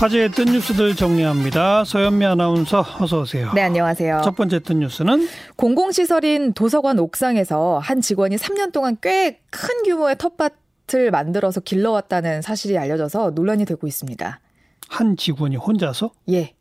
화제의 뜬 뉴스들 정리합니다. 서현미 아나운서 어서 오세요. 네, 안녕하세요. 첫 번째 뜬 뉴스는 공공시설인 도서관 옥상에서 한 직원이 3년 동안 꽤 큰 규모의 텃밭을 만들어서 길러왔다는 사실이 알려져서 논란이 되고 있습니다. 한 직원이 혼자서? 예.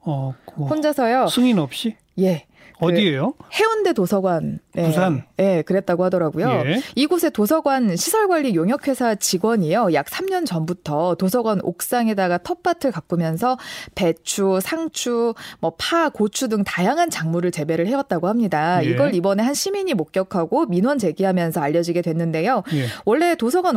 어, 뭐 혼자서요. 승인 없이? 예. 어디예요? 그 해운대 도서관. 네. 부산. 네, 그랬다고 하더라고요. 예. 이곳의 도서관 시설관리 용역회사 직원이요. 약 3년 전부터 도서관 옥상에다가 텃밭을 가꾸면서 배추, 상추, 뭐 파, 고추 등 다양한 작물을 재배를 해왔다고 합니다. 예. 이걸 이번에 한 시민이 목격하고 민원 제기하면서 알려지게 됐는데요. 예. 원래 도서관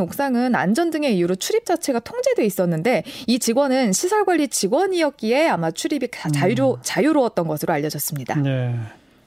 옥상은 안전 등의 이유로 출입 자체가 통제돼 있었는데 이 직원은 시설관리 직원이었기에 아마 출입이 자유로, 자유로웠던 것으로 알려졌습니다. 네.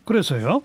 그래서요?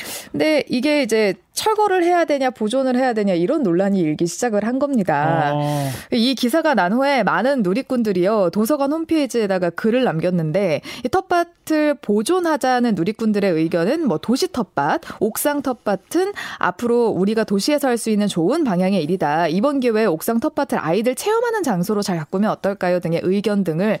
근데 이게 이제 철거를 해야 되냐 보존을 해야 되냐 이런 논란이 일기 시작을 한 겁니다. 어, 이 기사가 난 후에 많은 누리꾼들이요 도서관 홈페이지에다가 글을 남겼는데 이 텃밭을 보존하자는 누리꾼들의 의견은 뭐 도시 텃밭, 옥상 텃밭은 앞으로 우리가 도시에서 할 수 있는 좋은 방향의 일이다. 이번 기회에 옥상 텃밭을 아이들 체험하는 장소로 잘 가꾸면 어떨까요? 등의 의견 등을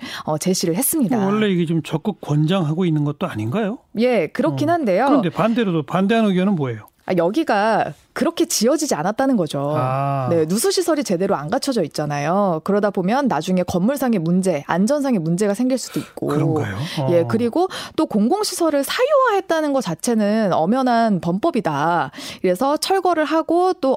어, 제시를 했습니다. 원래 이게 좀 적극 권장하고 있는 것도 아닌가요? 예, 그렇긴 한데요. 그런데 반대로도 반대하는 의견은 뭐예요? 아, 여기가 그렇게 지어지지 않았다는 거죠. 아. 네, 누수 시설이 제대로 안 갖춰져 있잖아요. 그러다 보면 나중에 건물상의 문제, 안전상의 문제가 생길 수도 있고. 그런가요? 어. 예, 그리고 또 공공 시설을 사유화했다는 것 자체는 엄연한 범법이다. 그래서 철거를 하고 또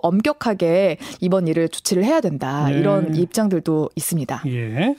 엄격하게 이번 일을 조치를 해야 된다. 네. 이런 입장들도 있습니다. 예.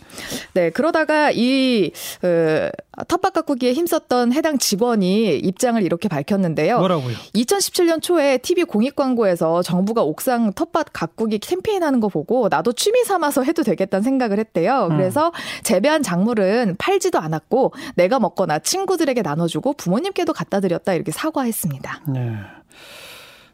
네, 그러다가 이 어, 텃밭 가꾸기에 힘썼던 해당 직원이 입장을 이렇게 밝혔는데요. 뭐라고요? 2017년 초에 TV 공익 광고에서 정부가 옥상 텃밭 가꾸기 캠페인하는 거 보고 나도 취미 삼아서 해도 되겠다는 생각을 했대요. 음. 그래서 재배한 작물은 팔지도 않았고 내가 먹거나 친구들에게 나눠주고 부모님께도 갖다 드렸다 이렇게 사과했습니다. 네.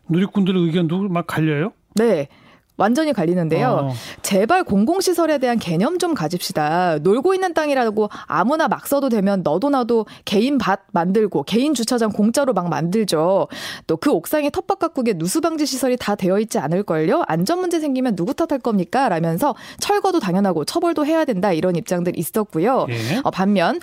누리꾼들의 의견도 막 갈려요? 네. 완전히 갈리는데요. 어. 제발 공공시설에 대한 개념 좀 가집시다. 놀고 있는 땅이라고 아무나 막 써도 되면 너도 나도 개인 밭 만들고 개인 주차장 공짜로 막 만들죠. 또 그 옥상에 텃밭 가꾸기에 누수 방지 시설이 다 되어 있지 않을걸요? 안전 문제 생기면 누구 탓할 겁니까? 라면서 철거도 당연하고 처벌도 해야 된다. 이런 입장들 있었고요. 예. 어, 반면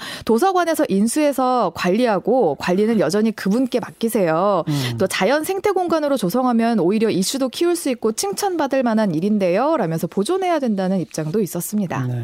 도서관에서 인수해서 관리하고 관리는 여전히 그분께 맡기세요. 음. 또 자연 생태 공간으로 조성하면 오히려 이슈도 키울 수 있고 칭찬받을 만한 일인데요. 라면서 보존해야 된다는 입장도 있었습니다. 네.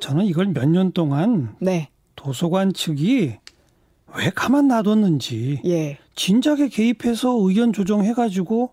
저는 이걸 몇 년 동안 네. 도서관 측이 왜 가만 놔뒀는지 예. 진작에 개입해서 의견 조정해가지고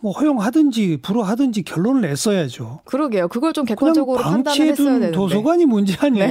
뭐 허용하든지 불허하든지 결론을 냈어야죠. 그러게요. 그걸 좀 객관적으로 판단을 했어야 되는데. 네. 도서관이 문제 아니에요.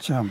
참.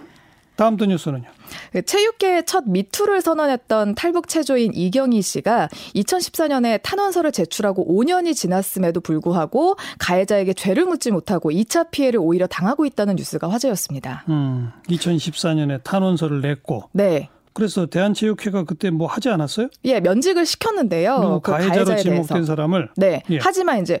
다음 또 뉴스는요. 그 체육계의 첫 미투를 선언했던 탈북 체조인 이경희 씨가 2014년에 탄원서를 제출하고 5년이 지났음에도 불구하고 가해자에게 죄를 묻지 못하고 2차 피해를 오히려 당하고 있다는 뉴스가 화제였습니다. 음, 2014년에 탄원서를 냈고 네. 그래서 대한체육회가 그때 뭐 하지 않았어요? 예, 면직을 시켰는데요. 그리고 그 가해자로 지목된. 사람을 네. 예. 하지만 이제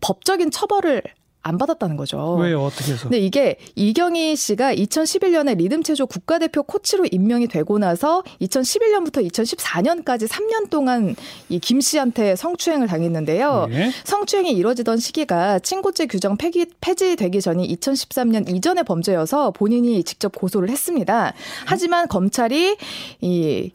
법적인 처벌을 안 받았다는 거죠. 왜요? 어떻게 해서? 근데 이게 이경희 씨가 2011년에 리듬체조 국가대표 코치로 임명이 되고 나서 2011년부터 2014년까지 3년 동안 이 김 씨한테 성추행을 당했는데요. 예. 성추행이 이뤄지던 시기가 친고죄 규정 폐기, 폐지되기 전인 2013년 이전의 범죄여서 본인이 직접 고소를 했습니다. 하지만 검찰이 이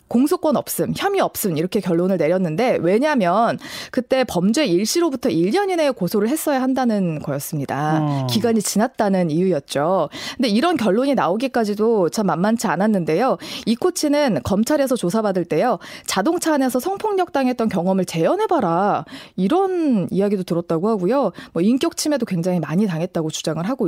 공소권 없음, 혐의 없음 이렇게 결론을 내렸는데 왜냐하면 그때 범죄 일시로부터 1년 이내에 고소를 했어야 한다는 거였습니다. 어. 기간이 지났다는 이유였죠. 근데 이런 결론이 나오기까지도 참 만만치 않았는데요. 이 코치는 검찰에서 조사받을 때요. 자동차 안에서 성폭력 당했던 경험을 재현해봐라. 이런 이야기도 들었다고 하고요. 뭐 인격 침해도 굉장히 많이 당했다고 주장을 하고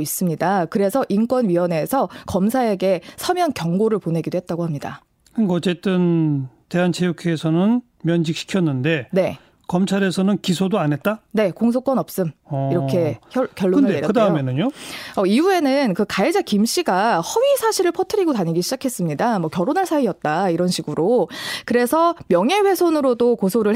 있습니다. 그래서 인권위원회에서 검사에게 서면 경고를 보내기도 했다고 합니다. 어쨌든 대한체육회에서는 면직시켰는데 네. 검찰에서는 기소도 안 했다? 네, 공소권 없음. 어. 이렇게 혈- 결론을 근데 내렸대요. 그 다음에는요? 어, 이후에는 그 가해자 김 씨가 허위 사실을 퍼뜨리고 다니기 시작했습니다. 뭐 결혼할 사이였다 이런 식으로. 그래서 명예훼손으로도 고소를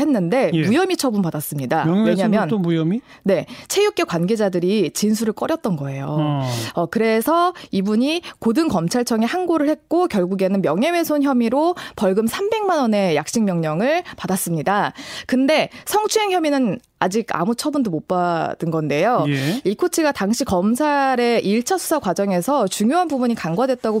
했는데 예. 무혐의 처분 받았습니다. 왜냐하면 또 무혐의? 네 체육계 관계자들이 진술을 꺼렸던 거예요. 어. 어, 그래서 이분이 고등 검찰청에 항고를 했고 결국에는 명예훼손 혐의로 벌금 300만 원의 약식 명령을 받았습니다. 근데 성추행 혐의는 아직 아무 처분도 못 받은 건데요. 예. 이 코치가 당시 검찰의 1차 수사 과정에서 중요한 부분이 간과됐다고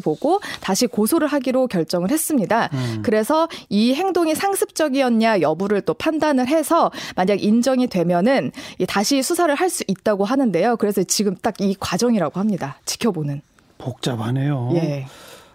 보고 다시 고소를 하기로 결정을 했습니다. 음. 그래서 이 행동이 상습적이었냐 여부를 또 판단을 해서 만약 인정이 되면은 다시 수사를 할 수 있다고 하는데요. 그래서 지금 딱 이 과정이라고 합니다. 지켜보는. 복잡하네요. 예.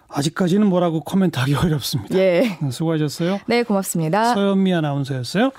아직까지는 뭐라고 코멘트하기 어렵습니다. 예. 수고하셨어요. 네, 고맙습니다. 서현미 아나운서였어요.